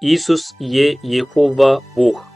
Ісус є Єхова Бог.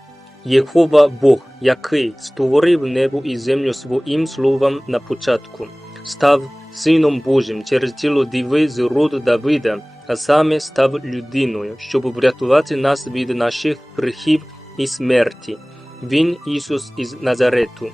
Єхова Бог, який створив небо і землю своїм словом на початку, став Сином Божим через тіло диви з роду Давида, а саме став людиною, щоб врятувати нас від наших гріхів і смерті. Він Ісус із Назарету.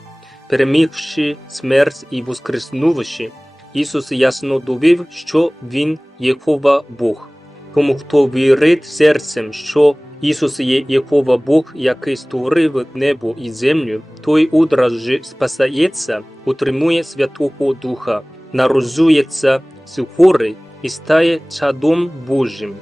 Перемігши смерть і воскреснувши, Ісус ясно довів, що Він Єхова Бог. Тому хто вірить серцем, що Ісус є Єхова Бог, який створив небо і землю, той одразу спасається, отримує Святого Духа, народжується з гори і стає чадом Божим.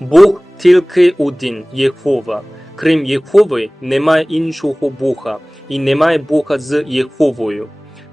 Бог тільки один Єхова. Крім Єхови, немає іншого Бога, і немає Бога з Єховою.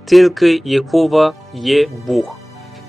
Тільки Єхова є Бог.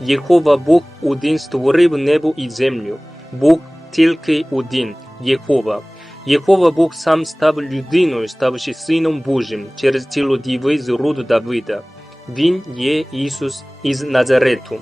Єхова Бог один створив небо і землю. Бог тільки один Єхова. Єхова Бог сам став людиною, ставши Сином Божим через тіло діви з роду Давида. Він є Ісус із Назарету.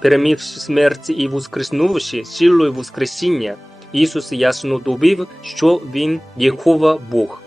Перемігши смерть і воскреснувши силою Воскресіння, Ісус ясно довів, що Він Єхова Бог.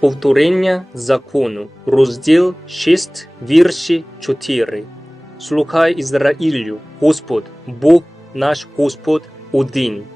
Повторення закону, розділ 6, вірші 4. Слухай Ізраїлю, Господь, Бог наш Господь один.